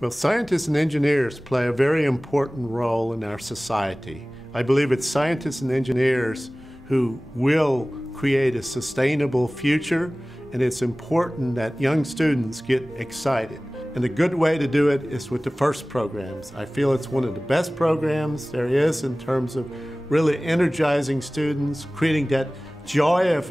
Well, scientists and engineers play a very important role in our society. I believe it's scientists and engineers who will create a sustainable future, and it's important that young students get excited. And a good way to do it is with the FIRST programs. I feel it's one of the best programs there is in terms of really energizing students, creating that joy of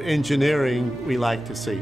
engineering we like to see.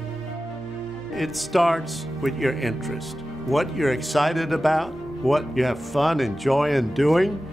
It starts with your interest, what you're excited about, what you have fun and joy in doing,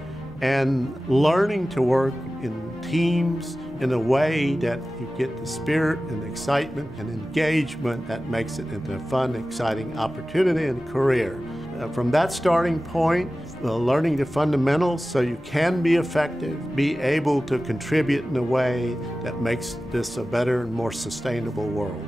and learning to work in teams in a way that you get the spirit and excitement and engagement that makes it into a fun, exciting opportunity and career. Uh, from that starting point, uh, learning the fundamentals so you can be effective, be able to contribute in a way that makes this a better and more sustainable world.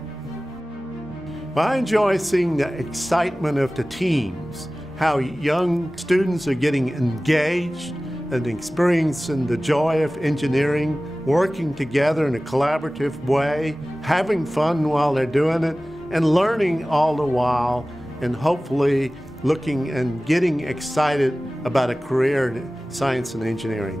Well, I enjoy seeing the excitement of the teams, how young students are getting engaged and experiencing the joy of engineering, working together in a collaborative way, having fun while they're doing it, and learning all the while, and hopefully looking and getting excited about a career in science and engineering.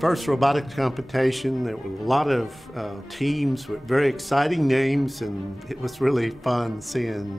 First robotics competition, there were a lot of uh, teams with very exciting names, and it was really fun seeing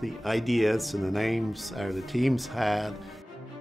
the ideas and the names uh, the teams had.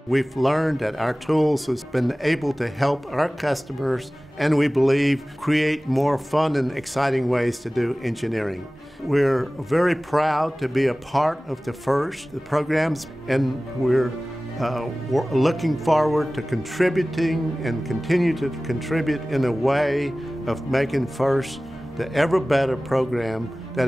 We've learned that our tools has been able to help our customers and we believe create more fun and exciting ways to do engineering. We're very proud to be a part of the FIRST the programs and we're uh, looking forward to contributing and continue to contribute in a way of making FIRST the ever better program that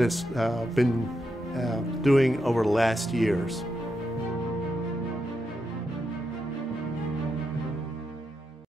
has uh, been uh, doing over the last years.